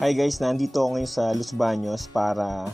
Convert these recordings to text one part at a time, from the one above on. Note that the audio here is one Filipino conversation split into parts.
Hi guys, nandito ako ngayon sa Los Baños para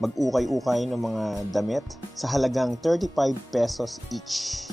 mag-ukay-ukay ng mga damit sa halagang 35 pesos each.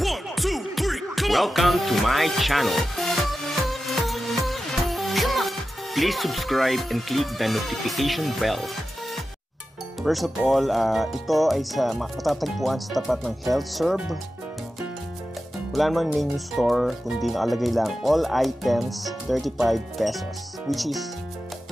One, two, three! Welcome to my channel. Please subscribe and click the notification bell. First of all, ah, ito ay sa matatagpuan sa tapat ng Health Serve. Wala namang menu store, kundi nakalagay lang all items 35 pesos. Which is,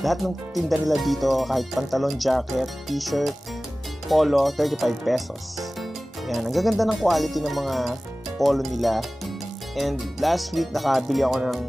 lahat ng tinda nila dito, kahit pantalon, jacket, t-shirt, polo, 35 pesos. Yan, ang gaganda ng quality ng mga polo nila. And last week, nakabili ako ng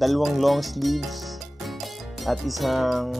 dalawang long sleeves at isang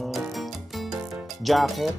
jacket.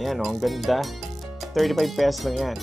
Ayan o, ang ganda. 35 pesos lang yan.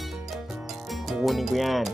Kukunin ko yan.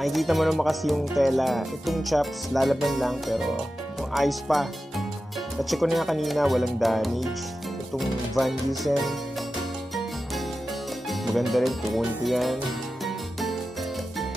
Makikita mo naman kasi yung tela. Itong chops, lalaban lang pero yung ayos pa. Na-check ko na kanina, walang damage. Itong Van Heusen, maganda rin, kukunin ko yan.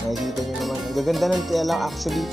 Nakikita nyo naman. Ang gaganda ng tela actually.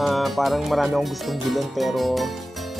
Ah, parang marami akong gustong bilhin pero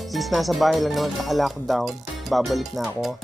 since nasa bahay lang naman naka-lockdown, babalik na ako.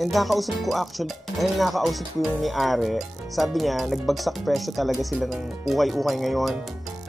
And nakausap ko actually, ay nakausap ko yung may-ari. Sabi niya, nagbagsak presyo talaga sila ng ukay-ukay ngayon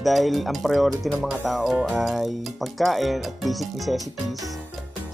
dahil ang priority ng mga tao ay pagkain at basic necessities.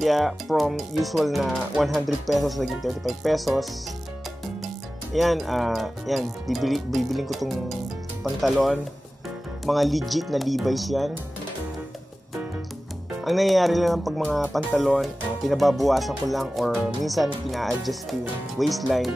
Kaya from usual na 100 pesos naging 35 pesos. Yan, ah, yan, bibili, bibiling ko tong pantalon. Mga legit na Levi's yan. Ang nangyayari lang pag mga pantalon, ah, pinababawasan ko lang or minsan pina-adjust yung waistline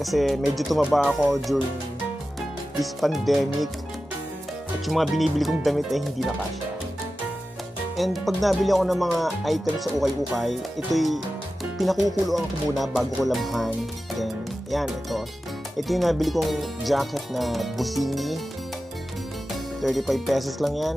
kasi medyo tumaba ako during this pandemic at yung mga binibili kong damit ay hindi na kasya. And pag nabili ako ng mga items sa ukay-ukay, ito'y pinakukuluan ko muna bago ko labhan. Then, yan, ito. Ito yung nabili kong jacket na Busini. 35 pesos lang yan.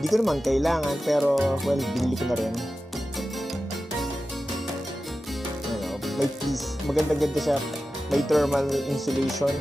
Hindi ko naman kailangan, pero, well, binili ko na rin. Ano, may fleece. Maganda-ganda siya. May thermal insulation.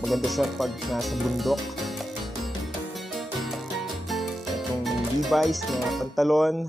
Maganda siya pag nasa bundok. Itong Levi's na pantalon.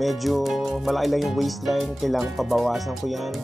Medyo malaki lang yung waistline. Kailangan pabawasan ko yan.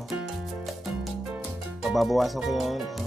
Pababawasan ko yan.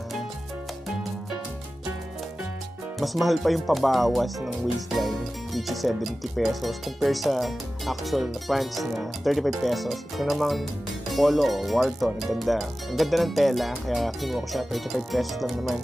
Mas mahal pa yung pabawas ng waistline which is 70 pesos compare sa actual na pants na 35 pesos. Ito namang polo o Wharton. Ang ganda. Ang ganda ng tela kaya kinuha ko siya 35 pesos lang naman.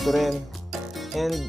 Ito rin. And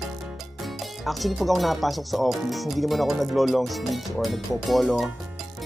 actually pag ako napasok sa office, hindi naman ako naglo-long sleeves or nagpo-polo.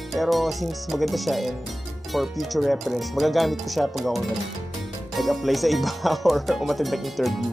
Pero since maganda siya and for future reference, magagamit ko siya pag ako nag nag-apply sa iba or umattend ng interview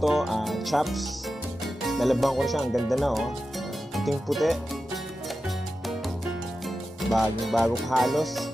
ito, ah, chaps. Nalabang ko na siya. Ang ganda na, oh. Uh, yung puti. Bagong bago halos.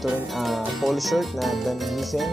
Ito rin, ah, polo shirt na Van Heusen.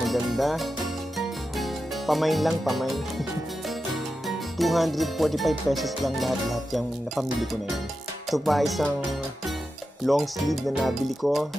Maganda. Pamain lang, pamain. 245 pesos lang lahat-lahat yung napamili ko na yun. Ito pa isang long sleeve na nabili ko.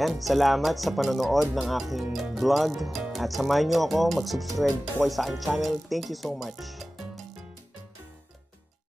Ayan, salamat sa panonood ng aking vlog at samahan nyo ako mag-subscribe po kayo sa aking channel. Thank you so much.